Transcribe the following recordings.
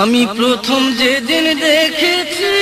আমি প্রথম যেদিন দেখেছি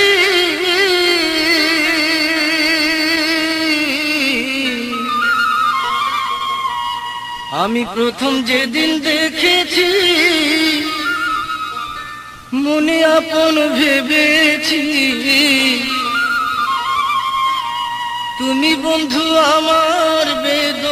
আমি প্রথম যেদিন দেখেছি, মনে আপন ভেবেছি। তুমি বন্ধু আমার বেদ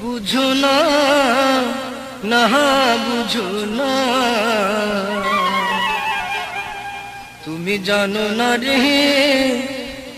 বুঝো না। না বুঝো না। তুমি জানো না রে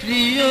প্রিয়।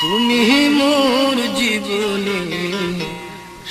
তুমি মোর জীবনে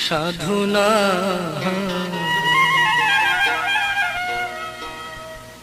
সাধনা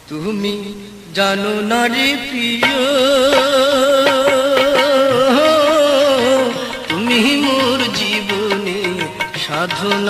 তুমি জানো না রে প্রিয়।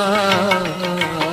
সাধনা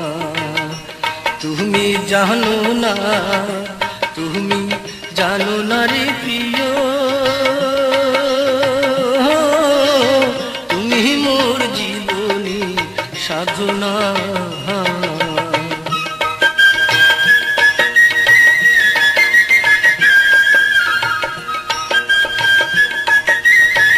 তুমি জানো না তুমি জানো না রে প্রিয়।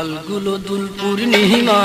ফালগুলো দুল পূর্ণিমা,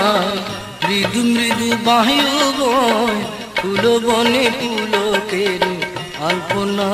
মৃদু মৃদু বায়ু বয় বনে পুলকের আলপনা।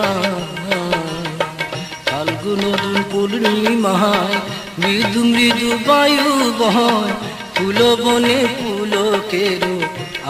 ফাল্গুন দুল পূর্ণিমায় মৃদু মৃদু বায়ু বয় ফুলো বনে পুলকের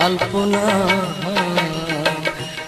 আলপনা।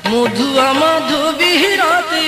মধুয়া মাধবী রাতে,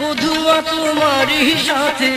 বধুয়া তোমারই সাথে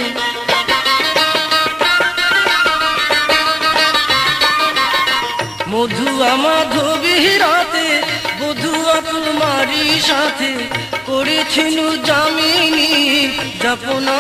মধুয়া মাধবী রাতে বধুয়া তোমারই সাথে করেছিল জামিনী যাপনা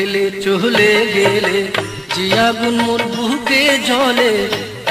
ফেলে চলে গেলে যে আগুন মোর বুকে জলে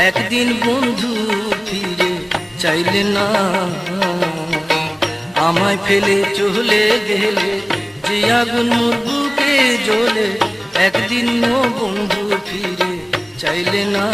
একদিন বন্ধু ফিরে চাইলে না। আমায় ফেলে চলে গেলে জিয়াগুন মোর বুকে জ্বলে, একদিন ও বন্ধু ফিরে চাইলে না।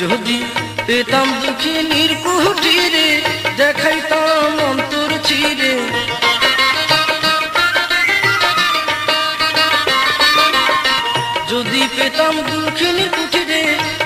যদি পেতাম দুঃখী নির্কুটিরে, দেখাইতাম অন্তর ছিড়ে যদি পেতাম দুঃখিনী কুঠিরে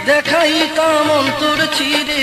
দেখাইতাম অন্তর চিরে,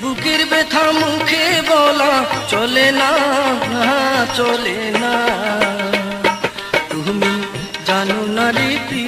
বুকের ব্যথা মুখে বলা চলে না চলে না। তুমি জানো না রে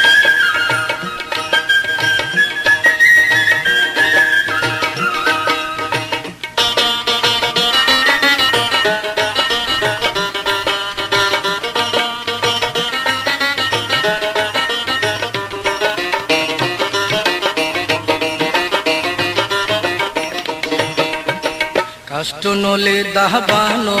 কাষ্ট নলে দাহবানো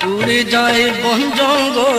পুড়ে যায় বন জঙ্গল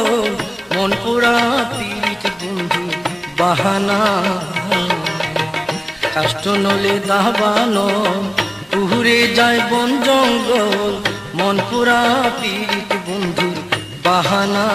মন পোড়া পীড়িত বন্ধু বাহানা। কাষ্ট নলে দাহবানো পুড়ে যায় বন জঙ্গল মন পোড়া পীড়িত বন্ধুর বাহানা।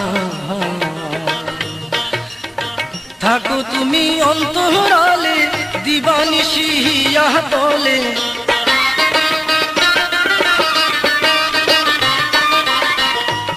থাকো তুমি অন্তরালে দিবানিশিয়া তলে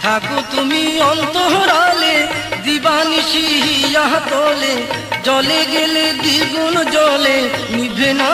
থাকো তুমি অন্তরালে দিবানিশিয়া তলে। জলে গেলে দ্বিগুণ জলে, নিভে না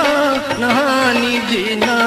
না, নিভে না।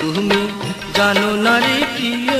তুমি জানো না রে প্রিয়।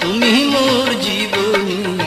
তুমি মোর জীবনী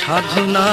সাধনা।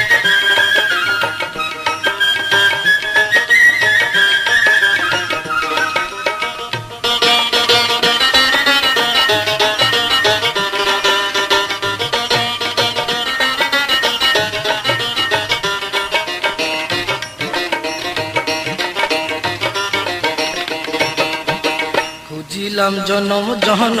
জনম জহন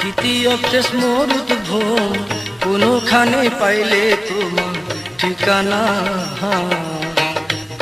তৃতীয় শেষ মরুত ভোম, কোনোখানে পাইলে তোমার ঠিকানা।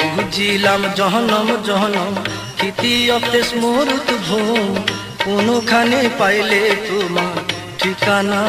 খুঁজিলাম জহনম জহনম তৃতীয় শেষ মরুত ভোম, কোনোখানে পাইলে তোমার ঠিকানা।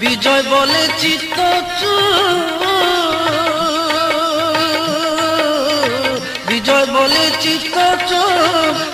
বিজয় বলে চিত্ত বিজয় বলে চিত্ত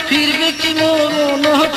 ফিরবে কি মন মরণ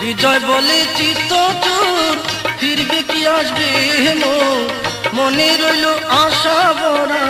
বিজয় বলে চিত্ত ফিরবে কি আসবে হেন? মনে রইল আশা বড়া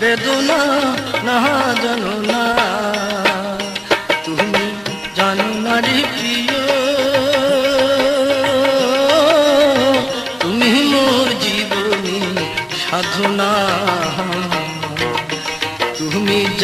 বেদনা না জানো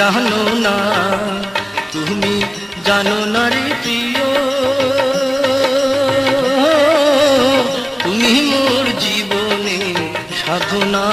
জানো না, তুমি জানো না রে প্রিয়। তুমি মোর জীবনে সাধনা।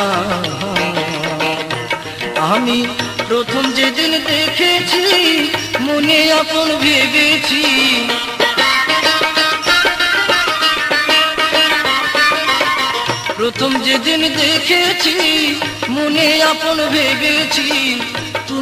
আমি প্রথম যেদিন দেখেছি, মনে আপন ভেবেছি। প্রথম যেদিন দেখেছি, মনে আপন ভেবেছি।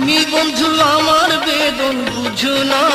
তুমি বন্ধু আমার বেদন বুঝো না।